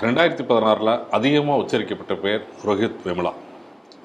ரெண்டாயிரத்தி பதினாறில் அதிகமாக உச்சரிக்கப்பட்ட பேர் ரோஹித் வெமுலா.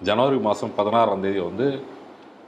ஜனவரி மாதம் பதினாறாம் தேதி வந்து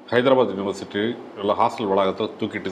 ஹைதராபாத் யூனிவர்சிட்டி உள்ள ஹாஸ்டல் வளாகத்தில் தூக்கிட்டு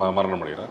ம மரணம் அடைகிறார்.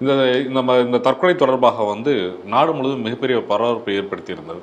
இந்த இந்த ம- இந்த தற்கொலை தொடர்பாக வந்து நாடு முழுவதும் மிகப்பெரிய பரபரப்பை ஏற்படுத்தியிருந்தது.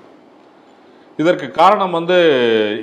இதற்கு காரணம் வந்து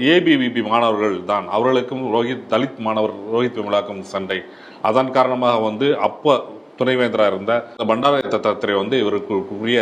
ஏபிவிபி மாணவர்கள் தான். அவர்களுக்கும் ரோஹித் தலித் மாணவர் ரோஹித் விமலாக்கும் சண்டை. அதன் காரணமாக வந்து அப்போ துணைவேந்தராக இருந்த இந்த பண்டார தத்தாத்திரை வந்து இவருக்கு உரிய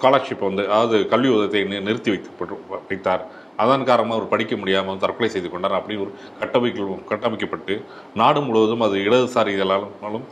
ஸ்காலர்ஷிப் வந்து அதாவது கல்வி உதவத்தை நிறுத்தி வைக்கப்பட்டு வைத்தார். அதன் காரணமாக அவர் படிக்க முடியாமல் தற்கொலை செய்து கொண்டார் அப்படி ஒரு கட்டமைக்க கட்டமைக்கப்பட்டு நாடு முழுவதும் அது இடதுசாரி இதழாலும்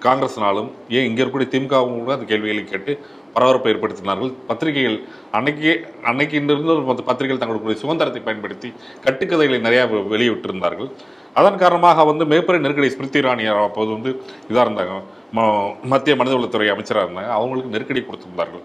காங்கிரஸ்னாலும் ஏன் இங்கே இருக்கக்கூடிய திமுகவும் கூட அந்த கேள்விகளை கேட்டு பரபரப்பை ஏற்படுத்தினார்கள். பத்திரிகைகள் அன்னைக்கு அன்னைக்கு இருந்த ஒரு பத்திரிகைகள் தங்களுடைய சுதந்திரத்தை பயன்படுத்தி கட்டுக்கதைகளை நிறையா வெளியிட்டிருந்தார்கள். அதன் காரணமாக வந்து மிகப்பெரிய நெருக்கடி ஸ்மிருதி இராணி அப்போது வந்து இதாக இருந்தாங்க. ம- மத்திய மனிதவளத்துறை அமைச்சராக இருந்தாங்க. அவங்களுக்கு நெருக்கடி கொடுத்திருந்தார்கள்.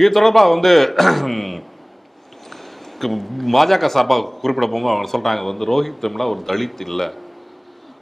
இது தொடர்பாக வந்து பாஜக சார்பாக குறிப்பிட போகும்போது அவங்க சொல்கிறாங்க வந்து ரோஹித் தமிழா ஒரு தலித் இல்லை.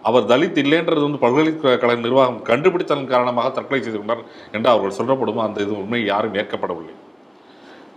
அவர் தலித் இல்லைன்றது வந்து பல்கலைக்கழக நிர்வாகம் கண்டுபிடித்ததன் காரணமாக தற்கொலை செய்து கொண்டார் என்று அவர்கள் சொல்லப்படுமோ அந்த இது உண்மை யாரும் ஏற்கப்படவில்லை.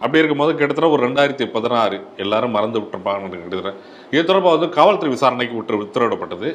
அப்படி இருக்கும்போது கிட்டத்தட்ட ஒரு ரெண்டாயிரத்தி பதினாறு எல்லாரும் மறந்து விட்டுருப்பாங்கன்னு கிட்டத்தட்ட இது தொடர்பாக வந்து காவல்துறை விசாரணைக்கு விட்டு உத்தரவிடப்பட்டது.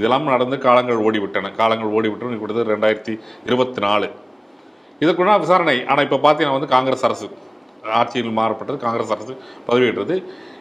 இதெல்லாம் நடந்து காலங்கள் ஓடிவிட்டன. காலங்கள் ஓடிவிட்டன கிட்டத்தட்ட ரெண்டாயிரத்தி இருபத்தி நாலு. இதுக்குன்னா விசாரணை. ஆனால் இப்போ பார்த்தீங்கன்னா வந்து காங்கிரஸ் அரசு ஆட்சியில் மாறப்பட்டது காங்கிரஸ் அரசு பதவியேற்றது.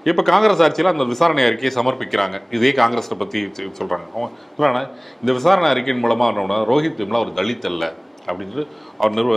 இப்போ காங்கிரஸ் ஆட்சியில் அந்த விசாரணை அறிக்கையை சமர்ப்பிக்கிறாங்க. இதே காங்கிரஸை பற்றி சொல்கிறாங்க அவன் இந்த விசாரணை அறிக்கையின் மூலமாக என்னோட ரோஹித் விம்லா ஒரு தலித் அல்ல அப்படின்னு அவர் நிறுவ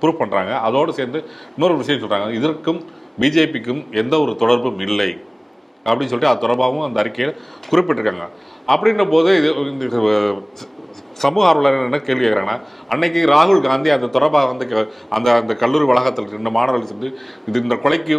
ப்ரூவ் பண்ணுறாங்க அதோடு சேர்ந்து இன்னொரு விஷயம் சொல்கிறாங்க இதற்கும் பிஜேபிக்கும் எந்த ஒரு தொடர்பும் இல்லை அப்படின்னு சொல்லிட்டு அது தொடர்பாகவும் அந்த அறிக்கையில் குறிப்பிட்டிருக்காங்க. அப்படின்ற போது இது இந்த சமூக ஆர்வலர் என்ன கேள்வி கேட்குறாங்கன்னா அன்னைக்கு ராகுல் காந்தி அந்த தொடர்பாக வந்து க- அந்த அந்த கல்லூரி வளாகத்தில் ரெண்டு மாணவர்கள் சென்று இது இந்த கொலைக்கு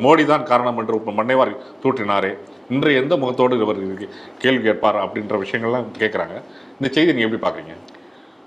மோடி தான் காரணம் என்று மன்னைவார் தூற்றினாரே. இன்று எந்த முகத்தோடு இவர் இதுக்கு கேள்வி கேட்பார் அப்படின்ற விஷயங்கள்லாம் கேட்குறாங்க. இந்த செய்தி நீங்கள் எப்படி பார்க்குறீங்க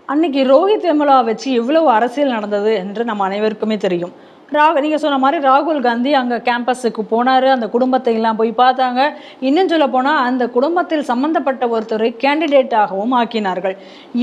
அன்னைக்கு ரோஹித் வெமுலா வச்சு எவ்வளவு அரசியல் நடந்தது என்று நம்ம அனைவருக்குமே தெரியும். ராக நீங்கள் சொன்ன மாதிரி ராகுல் காந்தி அங்கே கேம்பஸுக்கு போனார் அந்த குடும்பத்தை எல்லாம் போய் பார்த்தாங்க. இன்னும் சொல்ல போனால் அந்த குடும்பத்தில் சம்பந்தப்பட்ட ஒருத்தரை கேண்டிடேட்டாகவும் ஆக்கினார்கள்.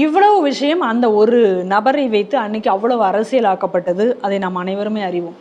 இவ்வளவு விஷயம் அந்த ஒரு நபரை வைத்து அன்னைக்கு அவ்வளவு அரசியலாக்கப்பட்டது. அதை நாம் அனைவருமே அறிவோம்.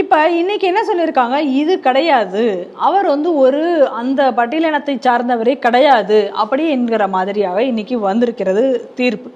இப்போ இன்னைக்கு என்ன சொல்லியிருக்காங்க? இது கிடையாது. அவர் வந்து ஒரு அந்த பட்டியலினத்தை சார்ந்தவரே கிடையாது. அப்படி என்கிற மாதிரியாக இன்னைக்கு வந்திருக்கிறது தீர்ப்பு.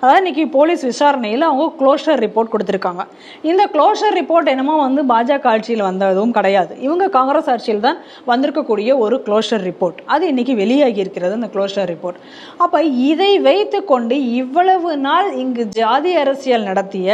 அதாவது இன்னைக்கு போலீஸ் விசாரணையில் அவங்க க்ளோஷர் ரிப்போர்ட் கொடுத்துருக்காங்க. இந்த க்ளோஷர் ரிப்போர்ட் என்னமோ வந்து பாஜக ஆட்சியில் வந்ததும் கிடையாது. இவங்க காங்கிரஸ் ஆட்சியில் தான் வந்திருக்கக்கூடிய ஒரு க்ளோஷர் ரிப்போர்ட் அது இன்னைக்கு வெளியாகி இருக்கிறது அந்த க்ளோஷர் ரிப்போர்ட் அப்போ இதை வைத்துக்கொண்டு இவ்வளவு நாள் இங்கு ஜாதி அரசியல் நடத்திய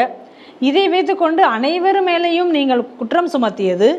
இதை வைத்துக்கொண்டு அனைவர் மேலேயும் நீங்கள் குற்றம் சுமத்தியது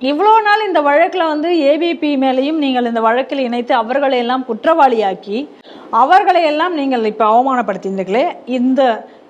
இவ்வளோ நாள் இந்த வழக்கில் வந்து ஏபிபி மேலேயும் நீங்கள் இந்த வழக்கில் இணைத்து அவர்களை எல்லாம் குற்றவாளியாக்கி அவர்களையெல்லாம் நீங்கள் இப்போ அவமானப்படுத்தினீர்களே இந்த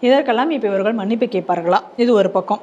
இதற்கெல்லாம் இப்போ இவர்கள் மன்னிப்பு கேட்பார்களா? இது ஒரு பக்கம்.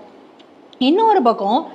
இன்னொரு பக்கம்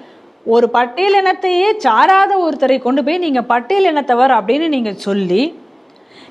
ஒரு பட்டியலினத்தையே சாராத ஒருத்தரை கொண்டு போய் நீங்கள் பட்டியலினத்தவர் அப்படின்னு நீங்கள் சொல்லி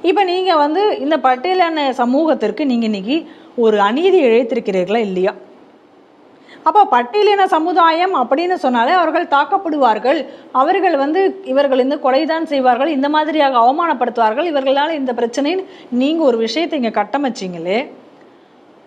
இப்போ நீங்கள் வந்து இந்த பட்டியலின சமூகத்திற்கு நீங்கள் இன்றைக்கி ஒரு அநீதி இழைத்திருக்கிறீர்களா இல்லையா? அப்போ பட்டியலின சமுதாயம் அப்படின்னு சொன்னாலே அவர்கள் தாக்கப்படுவார்கள். அவர்கள் வந்து இவர்கள் இந்த கொலைதான் செய்வார்கள். இந்த மாதிரியாக அவமானப்படுத்துவார்கள். இவர்களால் இந்த பிரச்சனைன்னு நீங்கள் ஒரு விஷயத்தை இங்கே கட்டமைச்சிங்களே.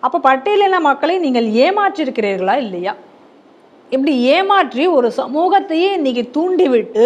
அப்போ பட்டியலின மக்களை நீங்கள் ஏமாற்றிருக்கிறீர்களா இல்லையா? இப்படி ஏமாற்றி ஒரு சமூகத்தையே இன்னைக்கு தூண்டிவிட்டு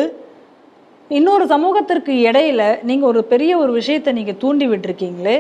இன்னொரு சமூகத்திற்கு இடையில நீங்கள் ஒரு பெரிய ஒரு விஷயத்தை நீங்கள் தூண்டி விட்டுருக்கீங்களே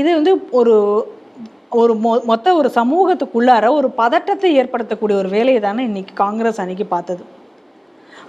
இது வந்து ஒரு ஒரு மொ மொத்த ஒரு சமூகத்துக்குள்ளார ஒரு பதட்டத்தை ஏற்படுத்தக்கூடிய ஒரு வேலையை தானே இன்னைக்கு காங்கிரஸ் அன்னைக்கு பார்த்தது.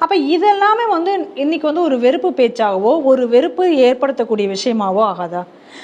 அப்போ இதெல்லாமே வந்து இன்னைக்கு வந்து ஒரு வெறுப்பு பேச்சாகவோ ஒரு வெறுப்பு ஏற்படுத்தக்கூடிய விஷயமாவோ ஆகாதா?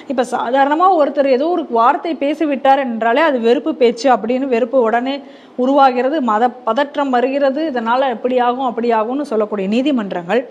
இப்போ சாதாரணமாக ஒருத்தர் ஏதோ ஒரு வார்த்தை பேசிவிட்டார் என்றாலே அது வெறுப்பு பேச்சு அப்படின்னு வெறுப்பு உடனே உருவாகிறது மத பதற்றம் வருகிறது இதனால் எப்படி ஆகும் அப்படி ஆகும்னு சொல்லக்கூடிய நீதிமன்றங்கள்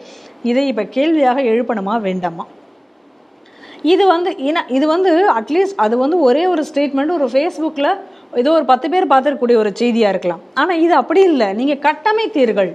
இதை இப்போ கேள்வியாக எழுப்பணுமா வேண்டாமா? இது வந்து ஏன்னா இது வந்து அட்லீஸ்ட் அது வந்து ஒரே ஒரு ஸ்டேட்மெண்ட் ஒரு ஃபேஸ்புக்கில் ஏதோ ஒரு பத்து பேர் பார்த்துருக்கக்கூடிய ஒரு செய்தியாக இருக்கலாம். ஆனால் இது அப்படி இல்லை. நீங்கள் கட்டமைத்தீர்கள்.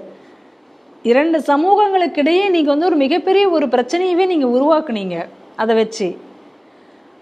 இரண்டு சமூகங்களுக்கிடையே நீங்கள் வந்து ஒரு மிகப்பெரிய ஒரு பிரச்சனையவே நீங்கள் உருவாக்குனீங்க அதை வச்சு.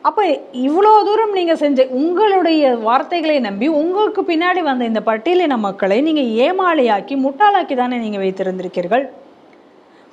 அப்போ இவ்வளோ தூரம் நீங்கள் செஞ்ச உங்களுடைய வார்த்தைகளை நம்பி உங்களுக்கு பின்னாடி வந்த இந்த பட்டியலின மக்களை நீங்கள் ஏமாளியாக்கி முட்டாளாக்கி தானே நீங்கள் வைத்திருந்திருக்கீர்கள்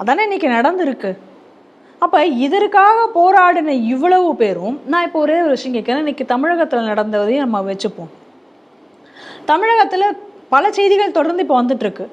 அதானே இன்னைக்கு நடந்திருக்கு? அப்போ இதற்காக போராடின இவ்வளவு பேரும் நான் இப்போ ஒரே ஒரு விஷயம் கேட்குறேன். இன்னைக்கு தமிழகத்தில் நடந்ததையும் நம்ம வச்சுப்போம். தமிழகத்தில் பல செய்திகள் தொடர்ந்து இப்போ வந்துட்டுருக்கு.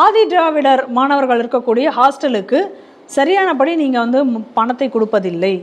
ஆதி திராவிடர் மாணவர்கள் இருக்கக்கூடிய ஹாஸ்டலுக்கு சரியானபடி நீங்கள் வந்து பணத்தை கொடுப்பதில்லை.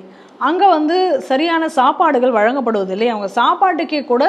அங்கே வந்து சரியான சாப்பாடுகள் வழங்கப்படுவதில்லை. அவங்க சாப்பாட்டுக்கே கூட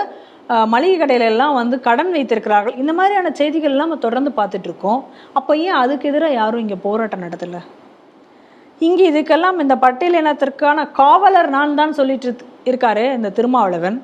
மளிகை கடையில எல்லாம் வந்து கடன் வைத்திருக்கிறார்கள். இந்த மாதிரியான செய்திகள்லாம் நம்ம தொடர்ந்து பார்த்துட்டு இருக்கோம். அப்போ ஏன் அதுக்கு எதிராக யாரும் இங்கே போராட்டம் நடத்தலை? இங்கே இதுக்கெல்லாம் இந்த பட்டியலினத்திற்கான காவலர் நான் தான் சொல்லிட்டு இருக்காரு இந்த திருமாவளவன்.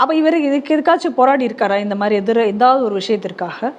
அப்போ இவர் இதுக்கு எதுக்காச்சும் போராடி இருக்காரா? இந்த மாதிரி எதிர ஏதாவது ஒரு விஷயத்திற்காக.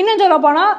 இன்னும் சொல்லப்போனால்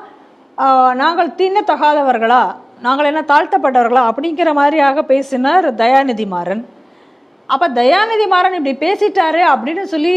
நாங்கள் தீண்டத்தகாதவர்களா நாங்கள் என்ன தாழ்த்தப்பட்டவர்களா? அப்படிங்கிற மாதிரியாக பேசினார் தயாநிதி மாறன் அப்போ தயாநிதி மாறன் இப்படி பேசிட்டாரு அப்படின்னு சொல்லி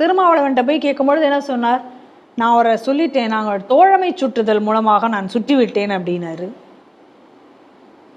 திருமாவளவன்கிட்ட போய் கேட்கும்பொழுது என்ன சொன்னார்? நான் அவரை சொல்லிட்டேன் நாங்கள் தோழமை சுற்றுதல் மூலமாக நான் சுற்றி விட்டேன் அப்படின்னாரு.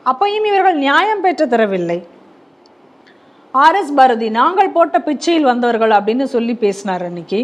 அப்பையும் இவர்கள் நியாயம் பெற்று தரவில்லை. ஆர்எஸ் பாரதி நாங்கள் போட்ட பிச்சையில் வந்தவர்கள் அப்படின்னு சொல்லி பேசினார் அன்னைக்கு.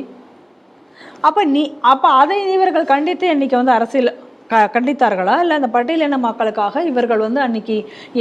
அப்போ நீ அப்போ அதை இவர்கள் கண்டித்து இன்னைக்கு வந்து அரசியல் க கண்டித்தார்களா? இல்லை அந்த பட்டியலின மக்களுக்காக இவர்கள் வந்து அன்னைக்கு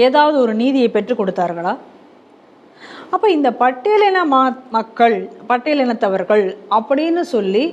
ஏதாவது ஒரு நீதியை பெற்றுக் கொடுத்தார்களா? அப்போ இந்த பட்டியலின மா மக்கள் பட்டியலினத்தவர்கள் அப்படின்னு சொல்லி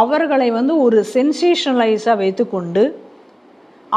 அவர்களை வந்து ஒரு சென்சேஷனலைஸாக வைத்துக்கொண்டு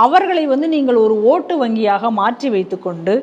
அவர்களை வந்து நீங்கள் ஒரு ஓட்டு வங்கியாக மாற்றி வைத்துக்கொண்டு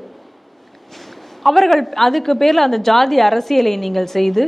அவர்கள் அதுக்கு பேரில் அந்த ஜாதி அரசியலை நீங்கள் செய்து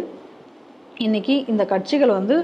இன்னைக்கு இந்த கட்சிகள் வந்து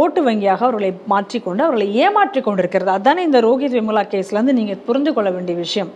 ஓட்டு வங்கியாக அவர்களை மாற்றிக்கொண்டு அவர்களை ஏமாற்றி கொண்டிருக்கிறது. அதுதானே இந்த ரோஹித் விமலா கேஸ்லேருந்து நீங்கள் புரிந்து கொள்ள வேண்டிய விஷயம்.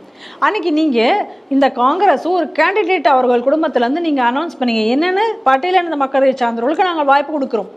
அன்னைக்கு நீங்கள் இந்த காங்கிரஸும் ஒரு கேண்டிடேட் அவர்கள் குடும்பத்திலேருந்து நீங்கள் அனௌன்ஸ் பண்ணீங்க. என்னென்னு பட்டியலின மக்களை சார்ந்தவர்களுக்கு நாங்கள் வாய்ப்பு கொடுக்குறோம்.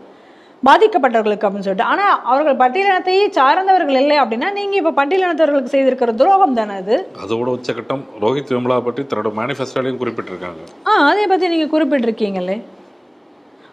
பாதிக்கப்பட்டவர்களுக்கு அப்படின்னு சொல்லிட்டு. ஆனால் அவர்கள் பட்டியலினத்தையே சார்ந்தவர்கள் இல்லை அப்படின்னா நீங்கள் இப்போ பட்டியலினத்தவர்களுக்கு செய்திருக்கிற துரோகம் தானே அது? அதோட உச்சகட்டம் ரோஹித் விமலா பற்றி தன்னோட மேனிஃபெஸ்டோலையும் குறிப்பிட்டிருக்காங்க. ஆ அதை பற்றி நீங்கள் குறிப்பிட்டிருக்கீங்களே.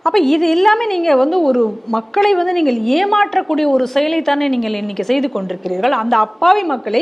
அப்போ இது எல்லாமே நீங்கள் வந்து ஒரு மக்களை வந்து நீங்கள் ஏமாற்றக்கூடிய ஒரு செயலை தானே நீங்கள் இன்னைக்கு செய்து கொண்டிருக்கிறீர்கள். அந்த அப்பாவி மக்களை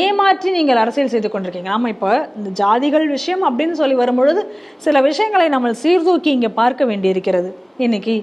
ஏமாற்றி நீங்கள் அரசியல் செய்து கொண்டிருக்கீங்க. ஆமாம் இப்போ இந்த ஜாதிகள் விஷயம் அப்படின்னு சொல்லி வரும்பொழுது சில விஷயங்களை நம்ம சீர்தூக்கி இங்கே பார்க்க வேண்டியிருக்கிறது. இன்னைக்கு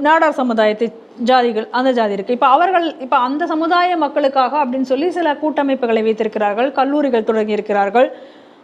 நாடார் சமுதாயத்தை ஜாதிகள் அந்த ஜாதி இருக்குது இப்போ அவர்கள் இப்போ அந்த சமுதாய மக்களுக்காக அப்படின்னு சொல்லி சில கூட்டமைப்புகளை வைத்திருக்கிறார்கள் கல்லூரிகள் தொடங்கி இருக்கிறார்கள்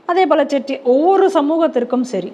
அதே போல் செட்டி ஒவ்வொரு சமூகத்திற்கும் சரி.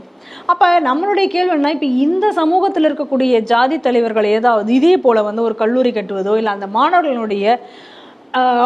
அப்போ நம்மளுடைய கேள்வி என்ன இப்போ இந்த சமூகத்தில் இருக்கக்கூடிய ஜாதி தலைவர்கள் ஏதாவது இதே போல் வந்து ஒரு கல்லூரி கட்டுவதோ இல்லை அந்த மாணவர்களுடைய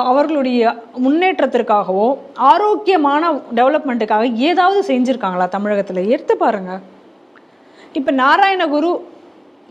அவர்களுடைய முன்னேற்றத்திற்காகவோ ஆரோக்கியமான டெவலப்மெண்ட்டுக்காக ஏதாவது செஞ்சுருக்காங்களா தமிழகத்தில்? எடுத்து பாருங்க. இப்போ நாராயணகுரு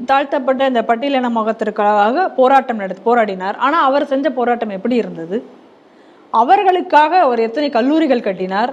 தாழ்த்தப்பட்ட இந்த பட்டியலின முகத்திற்காக போராட்டம் நடத்தி போராடினார். ஆனால் அவர் செஞ்ச போராட்டம் எப்படி இருந்தது? அவர்களுக்காக அவர் எத்தனை கல்லூரிகள் கட்டினார்?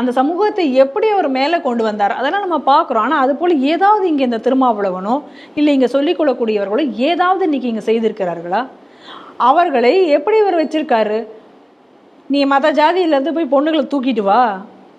அந்த சமூகத்தை எப்படி அவர் மேலே கொண்டு வந்தார்? அதெல்லாம் நம்ம பார்க்குறோம். ஆனால் அது போல் ஏதாவது இங்கே இந்த திருமாவளவனோ இல்லை இங்கே சொல்லிக்கொள்ளக்கூடியவர்களோ ஏதாவது இன்றைக்கி இங்கே செய்திருக்கிறார்களா? அவர்களை எப்படி இவர் வச்சிருக்காரு? நீ மத ஜாதியிலேருந்து போய் பொண்ணுகளை தூக்கிட்டு வா.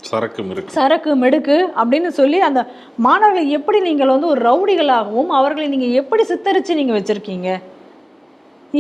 சரக்கும் இருக்கு. சரக்கு மெடுக்கு அப்படின்னு சொல்லி அந்த மாணவர்களை எப்படி நீங்கள் வந்து ஒரு ரவுடிகளாகவும் அவர்களை நீங்கள் எப்படி சித்தரித்து நீங்கள் வச்சுருக்கீங்க?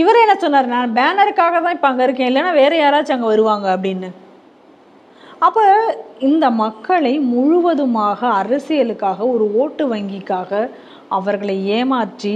இவர் என்ன சொன்னார்? நான் பேனருக்காக தான் இப்போ அங்கே இருக்கேன். இல்லைன்னா வேற யாராச்சும் அங்கே வருவாங்க அப்படின்னு. அப்போ இந்த மக்களை முழுவதுமாக அரசியலுக்காக ஒரு ஓட்டு வங்கிக்காக அவர்களை ஏமாற்றி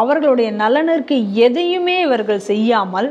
அவர்களுடைய நலனிற்கு எதையுமே இவர்கள் செய்யாமல்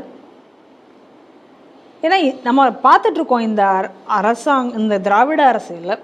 ஏன்னா நம்ம பார்த்துட்ருக்கோம் இந்த அர- அரசாங்க இந்த திராவிட அரசியலில்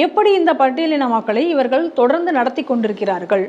எப்படி இந்த பட்டியலின மக்களை இவர்கள் தொடர்ந்து நடத்தி கொண்டிருக்கிறார்கள்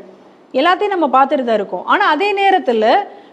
எல்லாத்தையும் நம்ம பார்த்துட்டு தான் இருக்கோம். ஆனால் அதே நேரத்தில்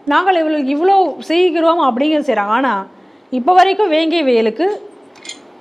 நாங்கள் இவ்வளோ இவ்வளோ செய்கிறோம் அப்படிங்கிறது செய்கிறாங்க ஆனால் இப்போ வரைக்கும் வேங்கை வயலுக்கு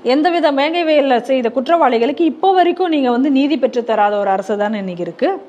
எந்தவித வேங்கை வயலில் செய்த குற்றவாளிகளுக்கு இப்போ வரைக்கும் நீங்கள் வந்து நீதி பெற்று தராத ஒரு அரசு தானே இன்னைக்கு இருக்குது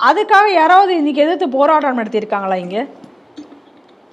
அதுக்காக யாராவது இன்றைக்கி எதிர்த்து போராட்டம் நடத்தியிருக்காங்களா இங்கே?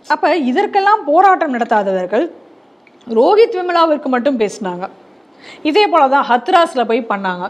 அப்போ இதற்கெல்லாம் போராட்டம் நடத்தாதவர்கள் ரோஹித் விமலாவிற்கு மட்டும் பேசினாங்க. இதே போல தான் ஹத்ராஸில் போய் பண்ணாங்க.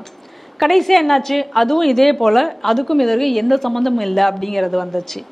கடைசியாக என்னாச்சு? அதுவும் இதே போல் அதுக்கும் இதற்கு எந்த சம்மந்தமும் இல்லை அப்படிங்கிறது வந்துச்சு.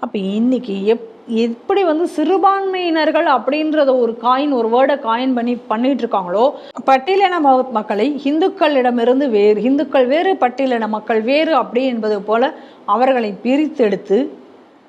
அப்போ இன்னைக்கு எப் எப்படி வந்து சிறுபான்மையினர்கள் அப்படின்றத ஒரு காயின் ஒரு வேர்டை காயின் பண்ணி பண்ணிட்டு இருக்காங்களோ பட்டியலின ம- மக்களை இந்துக்களிடமிருந்து வேறு இந்துக்கள் வேறு பட்டியலின மக்கள் வேறு அப்படி என்பது போல அவர்களை பிரித்தெடுத்து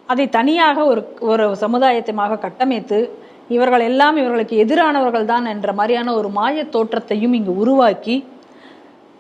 அதை தனியாக ஒரு ஒரு சமுதாயத்தமாக கட்டமைத்து இவர்கள் எல்லாம் இவர்களுக்கு எதிரானவர்கள் தான் என்ற மாதிரியான ஒரு மாயத் தோற்றத்தையும் இங்கு உருவாக்கி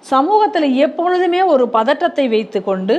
சமூகத்தில் எப்பொழுதுமே ஒரு பதற்றத்தை வைத்து கொண்டு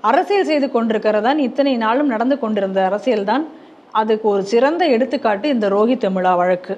அரசியல் செய்து கொண்டிருக்கிறதான் இத்தனை நாளும் நடந்து கொண்டிருந்த அரசியல் தான் அதுக்கு ஒரு சிறந்த எடுத்துக்காட்டு இந்த ரோஹித் தமிழா வழக்கு.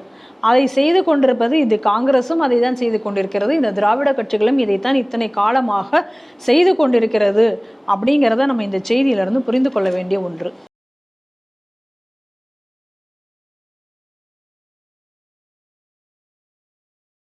அதை செய்து கொண்டிருப்பது இது காங்கிரசும் அதை தான் செய்து கொண்டிருக்கிறது. இந்த திராவிட கட்சிகளும் இதைத்தான் இத்தனை காலமாக செய்து கொண்டிருக்கிறது அப்படிங்கிறத நம்ம இந்த செய்தியிலிருந்து புரிந்து கொள்ள வேண்டிய ஒன்று.